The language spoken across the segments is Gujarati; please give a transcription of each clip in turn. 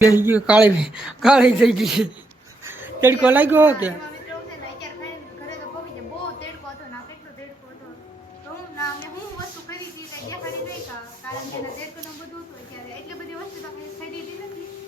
બેસી ગયું, કાળી થઈ ગઈ છે લાગ્યો કે તેડકો તેડકો.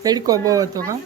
તડકો બહુ હતો કા.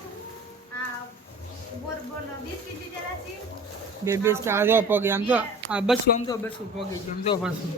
બે બેસ આ જો પગે, આમ જો, આ બસું, આમ તો બસું, પગે છે આમ જો પાછું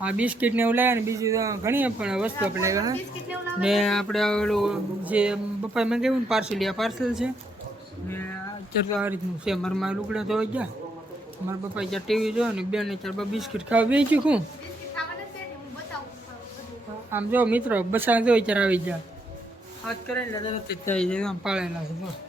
આ બિસ્કિટ ને એવું લાવ્યા ને બીજું ઘણી પણ વસ્તુ આપણે ને. ને આપણે ઓલું જે બપાએ મંગાવ્યું ને પાર્સલ આ પાર્સલ છે. ને અત્યારે તો આ રીતનું છે. મારા મારા લુગડા તો ગયા. મારા પપ્પા ત્યાં ટીવી જોયો ને બેન ચાર બા બિસ્કિટ ખાવા બે ચૂકું નથી. આમ જો મિત્રો બસા જો ત્યારે આવી ગયા. હાથ કરે ને તરત થઈ જાય આમ પાળેલા છે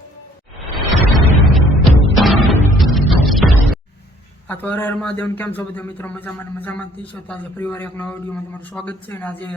આ તો હર હર મહાદેવ કેમ છો બધા મિત્રો? મજામાં મજામાં થઈ છો તો આજે ફરીવાર એક નવા વિડીયોમાં તમારું સ્વાગત છે અને આજે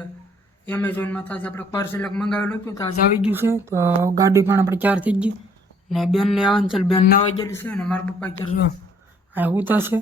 એમેઝોનમાં તો આજે આપણે પાર્સલ એક મંગાવેલું હતું. તો આજે આવી ગયું છે. તો ગાડી પણ આપણે ચાર થઈ ગઈ. ને બેનને આવવાનું ચાલ બેન ના આવી ગયેલી છે અને મારા પપ્પા જો, આ ઉતા છે.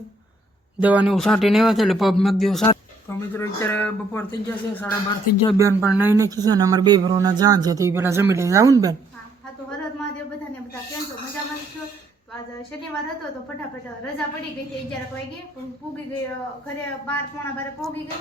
દવાને એવું સાટીને આવ્યા છે એટલે પગ મેં દીધું સાટ. તો મિત્રો અત્યારે બપોર થઈ ગયા છે, સાડા બાર થઈ ગયા. બેન પણ નહીં નાખી છે અને અમારે બે ભરોના જાન છે, તો પેલા જમી લઈ આવું ને બેન? હા હા, તો હરદ મહાદેવ બધાને બધા કેમ છો? મજામાં છો? આજે શનિવાર હતો તો ફટાફટ રજા પડી ગઈ હતી અગિયાર વાગે, પણ પૂગી ગઈ ઘરે બાર પોણા બારે પોગી ગઈ.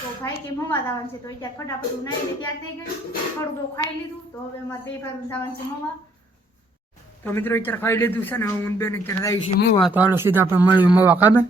તો ભાઈ કે મવા દાવાનું છે તો અત્યારે ફટાફટ હું નાઈને તૈયાર થઈ ગઈ. થોડું બહુ ખાઈ લીધું, તો હવે અમારે બે ભાઈ દાવાનું છે મવા. તો મિત્રો, અત્યારે ખાઈ લીધું છે ને, હું બેન અત્યારે આવી છે મવા. તો હાલો સીધા આપણે મળ્યું મવા ખાબે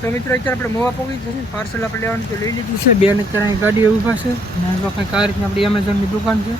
તો મિત્રો, અત્યારે આપણે મોવા પહોંચી જશે પાર્સલ આપણે લેવાનું તો લઈ લીધું છે. બેન અત્યારે અહીં ગાડી ઊભા છે. ને જો કંઈક આ રીતની આપણી એમેઝોનની દુકાન છે.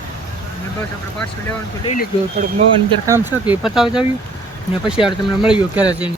અને બસ આપણે પાર્સલ લેવાનું તો લઈ લીધું. થોડુંક મોવાની અંદર કામ છે કે એ પતાવી જાવ્યું ને પછી યાર તમને મળી ગયું ક્યારે જઈને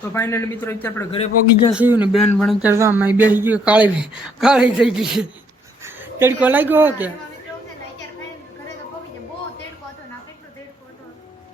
તો ફાઇનલી મિત્રો, અત્યારે આપણે ઘરે પહોંચી ગયા છીએ ને બેન પણ અત્યારે અહીં બેસી ગયું કાળી કાળી થઈ ગઈ છે. તડકો લાગ્યો કે એમાં મિત્રો એવું છે ને, અત્યારે ખાઈને ઘરે તો પહોંચી જાય. બહુ તેડકો હતો ને આ કેટલો તેડકો હતો.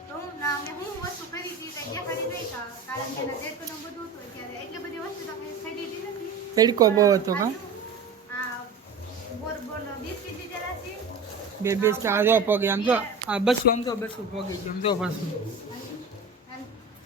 તો હું ના મેં હું વસ્તુ ખરીદી કઈ દેખાડી નહીં કા. કારણ કે એના તેડકોનું બધું હતું અત્યારે. એટલી બધી વસ્તુ તો મેં ખરીદી નથી. તડકો બહુ હતો કા બે. બે બેસ આ જો પગે, આમ જો, આ બસું, આમ તો બસું પગે આમ તો પાછું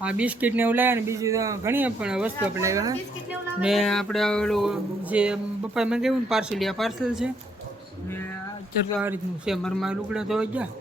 આ બિસ્કિટ ને એવું લાવ્યા ને, બીજું તો ઘણી પણ વસ્તુ આપણે લાવ્યા ને. ને આપણે ઓલું જે બપાએ મંગાવ્યું ને પાર્સલ આ પાર્સલ છે ને અત્યારે તો આ રીતનું છે, મારા લુગડા ધોઈ ગયા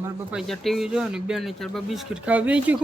મારા પપ્પા ત્યાં ટીવી જોયો ને ચાર બા બિસ્કિટ ખાવા બે બિસ્કિટ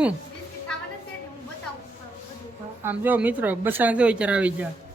ખાવા બતાવું બધું. આમ જો મિત્રો, બસા જો અત્યારે આવી ગયા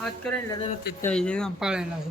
હાથ કરીને ને તરત જ જાય પાળેલા છે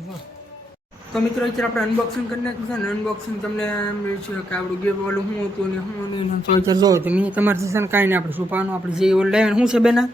તો મિત્રો, અત્યારે આપણે અનબોક્સિંગ કરી નાખ્યું ને અનબોક્સિંગ તમને એમ છે કે આપણું ગેમ ઓલું શું હતું ને શું નહીં ને તો અત્યારે જો તો તમારે છે ને કાંઈ નહીં, આપણે સુપાનું, આપણે જે ઓલું લેવાનું શું છે બેના?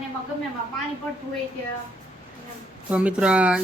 ને તો મિત્રો, આ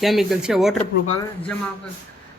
કેમિકલ છે વોટરપ્રૂફ આવે. જેમાં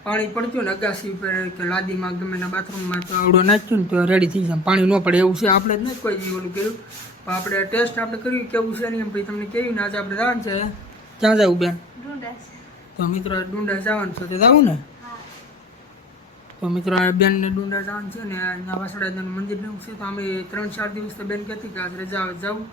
પાણી પડતું ને અગાસી ઉપર કે લાદીમાં ગમે એના બાથરૂમમાં તો આવડો નાખ્યું ને તો રેડી થઈ જાય. પાણી ન પડે એવું છે. આપણે જ નહીં કોઈ ઓલું કર્યું. આપણે ટેસ્ટ આપણે કર્યું કેવું છે નહીં એમ પછી તમને કેવી ને આજે આપણે જવાનું છે? ક્યાં જવું બેન? તો મિત્રો ડુંડા જવાનું છે તો જવું ને? તો મિત્રો આ બેનને ડુંડા જવાનું છે ને અહીંયા વાસણાદાનું મંદિર ને છે તો અમે ત્રણ ચાર દિવસ તો બેન કહેતી કે આજ રજા આવે જવું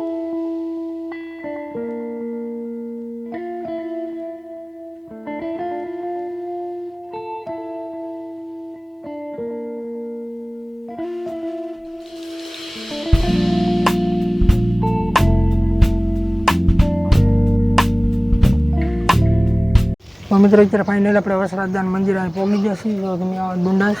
મિત્રો અત્યારે ફાઇનલ આપણે વસરાદાન મંદિર અહીં પહોંચી ગયા તો તમે આવા ડુંડાસ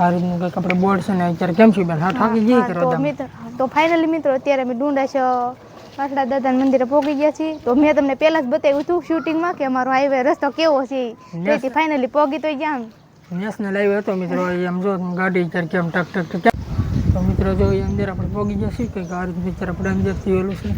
આ રીતનું કંઈક આપણે બોર્ડ છે ને અત્યારે કેમ છું બેન? હા થાકી જઈએ કરો તો તો ફાઇનલી મિત્રો અત્યારે અમે ડુંડાશ વાસડા દાદાના મંદિરે પહોંચી ગયા છીએ. તો મેં તમને પહેલા જ બતાવ્યું હતું શૂટિંગમાં કે અમારો હાઈવે રસ્તો કેવો છે. તેથી ફાઇનલી પહોંચી તો ગયા નેશનલ હાઈવે હતો મિત્રો એમ જો ગાડી અત્યારે કેમ ટક ટક ટક તો મિત્રો જો એ અંદર આપણે પહોંચી ગયા છીએ કંઈક આ રીતનું અત્યારે આપણે અંદરથી ઓલું છે.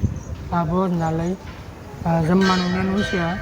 આ ભોજનાલય જમવાનું મેનુ છે આ.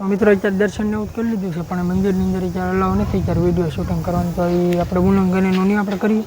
મિત્રો અત્યારે દર્શન એવું કરી લીધું છે પણ મંદિરની અંદર અત્યારે અલાવ નથી અત્યારે વીડિયો શૂટિંગ કરવાનું તો એ આપણે ઉલ્લંઘન એનું નહીં આપણે કરીએ.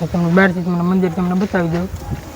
તો તમને બહારથી તમને મંદિર તમને બતાવી દઉં.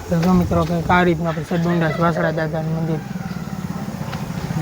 તો જો મિત્રો કે આ રીતનું આપણે છે ડુંડાસ વાસણા દાદાનું મંદિર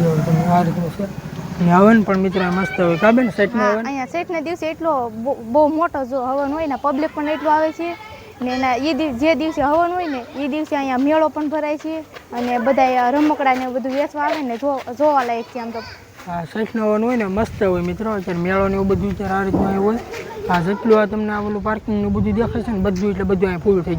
જો તમને આ રીતનું છે. અને હવન પણ મિત્રો મસ્ત હોય. કાબે ને સેટનું હવન? અહીંયા સેટના દિવસે એટલો બહુ- બહુ મોટો જો હવન હોય ને પબ્લિક પણ એટલું આવે છે. ને એના એ જે દિવસે હવન હોય ને એ દિવસે અહીંયા મેળો પણ ભરાય છે અને બધા રમકડા ને બધું વેચવા આવે ને જોવા લાયક છે આમ તો. આ સૈઠનવાનું હોય ને મસ્ત હોય મિત્રો. અત્યારે મેળો ને એવું બધું અત્યારે આ રીતનું હોય. હા જેટલું આ તમને આ ઓલું પાર્કિંગ ને બધું દેખાય છે ને બધું એટલે બધું અહીંયા ફૂલ થઈ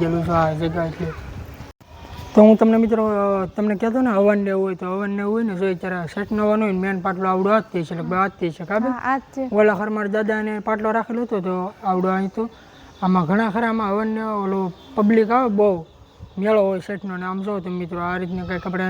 ગયેલું છે આ જગ્યા એટલે. તો હું તમને મિત્રો તમને કહેતો ને હવન ને હોય તો હવન ને હોય ને જો અત્યારે સૈઠનવાનું હોય ને મેન પાટલો આવડો હાથ છે એટલે હાથ છે કાબે હા ઓલા ખરમાર દાદાને પાટલો રાખેલો હતો તો આવડો અહીં તો. આમાં ઘણા ખરામાં અવન્ય ઓલો પબ્લિક આવે બહુ. મેળો હોય સેટનો ને આમ જો તમે મિત્રો આ રીતના કંઈક આપણે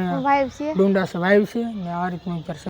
છે. ડુંડા છે છે ને આ રીતનું વિચાર છે.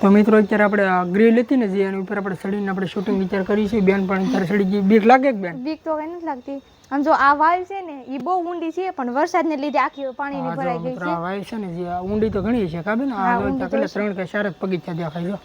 તો મિત્રો અત્યારે આપણે ગ્રીલ હતી ને જે એની ઉપર આપણે ચડીને આપણે શૂટિંગ વિચાર કરી છે. બેન પણ અત્યારે ચડી ગઈ. બીક લાગે કે બેન? બીક તો કઈ નથી લાગતી. આમ જો આ વાવ છે ને એ બહુ ઊંડી છે પણ વરસાદને લીધે આખી પાણી ની ભરાઈ ગઈ છે. આ વાઈવ છે ને જે ઊંડી તો ઘણી છે કાબે ને? આ ત્રણ કે ચાર જ બગીચા દેખાય જો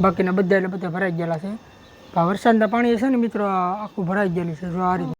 બાકીના બધા એટલે બધા ભરાઈ ગયેલા છે. વરસાદના પાણી છે ને મિત્રો આખું ભરાઈ ગયેલું છે જો આ રીતે.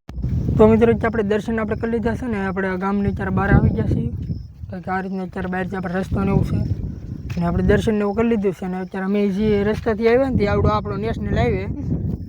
તો મિત્રો આપણે દર્શન આપણે કરી લીધા છે ને આપણે ગામની અત્યારે બહાર આવી ગયા છીએ. કંઈક કે આ રીતના અત્યારે બહારથી આપણે રસ્તો ને એવું છે. અને આપણે દર્શન ને એવું કરી લીધું છે અને અત્યારે અમે જે રસ્તાથી આવ્યા ને તે આવડો આપણો નેશનલ હાઈવે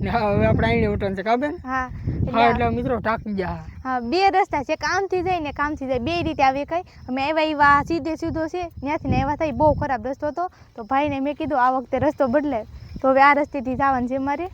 ને હવે આપણે અહીં ઉઠવાનું છે કાબે હા હા એટલે મિત્રો ટાકી ગયા. હા બે રસ્તા છે કામથી જાય ને કામથી જાય. બે રીતે આવી કઈ. અમે આવ્યા એવા સીધે સીધો છે. ત્યાંથી ને એવા થાય બહુ ખરાબ રસ્તો હતો. તો ભાઈને મેં કીધું આ વખતે રસ્તો બદલે તો હવે આ રસ્તેથી જવાનું છે મારે.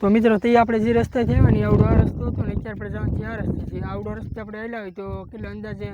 તો મિત્રો, તે આપણે જે રસ્તે છે ને આવડો આ રસ્તો હતો ને, અત્યારે આપણે જવાનું છે આ રસ્તે છે. આવડો રસ્તે આપણે આવેલા હોય તો કેટલો અંદાજે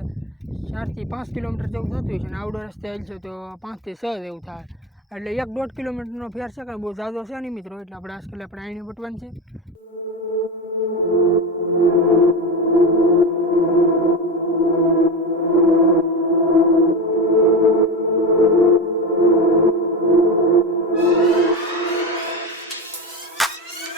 ચારથી પાંચ કિલોમીટર જેવું થતું છે ને, આવડો રસ્તે છે તો પાંચથી છ જેવું થાય. એટલે એક દોઢ કિલોમીટરનો ફેર છે કે બહુ ઝાઝો છે નહીં મિત્રો, એટલે આપણે આજકાલ આપણે આઈને પટવાનું છે.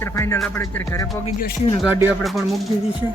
અત્યારે ફાઇનલ આપણે અત્યારે ઘરે પહોંચી છીએ ને ગાડી આપણે પણ મૂકી દીધી છે.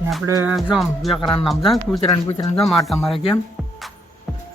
ને આપણે જામ વ્યાકરણ નામ જામ કૂતરાને કૂતરાને જામ આટા મારે કેમ?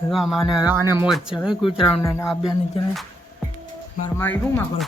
જામ આને આને મોજ છે ભાઈ, કૂતરાઓને ને આ બેન અત્યારે મારા મારી શું માં કરો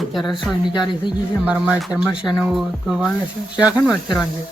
અત્યારે રસોઈની ચારી થઈ ગઈ છે. મારા માય અત્યારે મરચાને એવું તો વાવે છે એનું જ છે?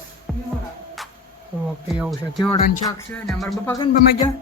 ઓકે એવું છે. કેવડાનું શાક છે ને અમારા પપ્પા કેમ બમાઈ ગયા?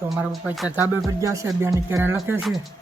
તો મારા પપ્પા અત્યારે ધાબે પર ગયા છે. બેન અત્યારે લખે છે.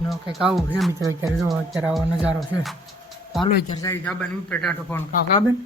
નો કંઈક આવું છે મિત્રો, અત્યારે જો અત્યારે આવો નજારો છે. ચાલો, અત્યારે જાય ધાબાની ઉપર ટાટો ફોન કાકા બેન.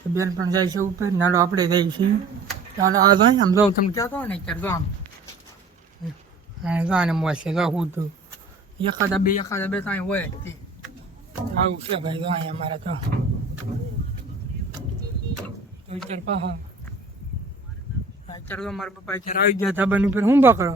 તો બેન પણ જાય છે ઉપર. નાલો આપણે જઈએ છીએ. ચાલો, આ જાય, આમ જાઉં તમે ક્યાં કહો ને? અત્યારે જો આમ. હા જો આને મોજ છે, જો હું તું એકાદા બે એકાદા બે કાંઈ હોય જ આવું છે ભાઈ, જો અહીંયા અમારે તો. અત્યારે પાહા અત્યારે તો મારા પપ્પા અત્યારે આવી ગયા ધાબાની ઉપર. હું બકરો કરો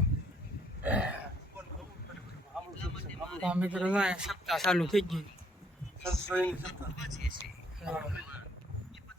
તો અમે તો રહ્યા સપ્તાહ ચાલુ થઈ ગયું.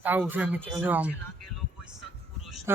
આવું છે મિત્રો જો આમ.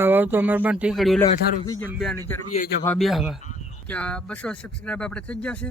આવ તો અમારે પણ ટીકડી એટલે સારું થઈ ગયું બે ને ચાર બે જફા બે હવે. ત્યાં બસો સબસ્ક્રાઈબ આપણે થઈ ગયા છે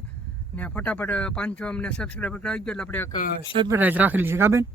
ને ફટાફટ પાંચસો અમને સબસ્ક્રાઈબ કરાવી ગયો એટલે આપણે એક સરપ્રાઈઝ રાખેલી છે કાબેન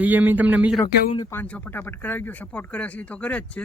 એ એમ તમને મિત્રો કહેવું નહીં પાંચસો ફટાફટ કરાવી ગયો સપોર્ટ કરે છે એ તો કરે જ છે.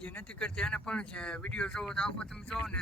જે નથી કરતી એને પણ છે વીડિયો જોવો તો આખો તમે જોવો ને.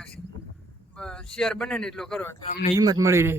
શેર બને ને એટલો કરો તો અમને હિંમત મળી રહે.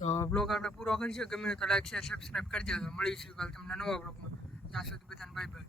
તો બ્લોગ આપણે પૂરો કરીશું ગમે તો લાઈક શેર સબસ્ક્રાઈબ કરી દેજો. મળીશું કાલ તમને નવા બ્લોગમાં ત્યાં સુધી બધાને બાય બાય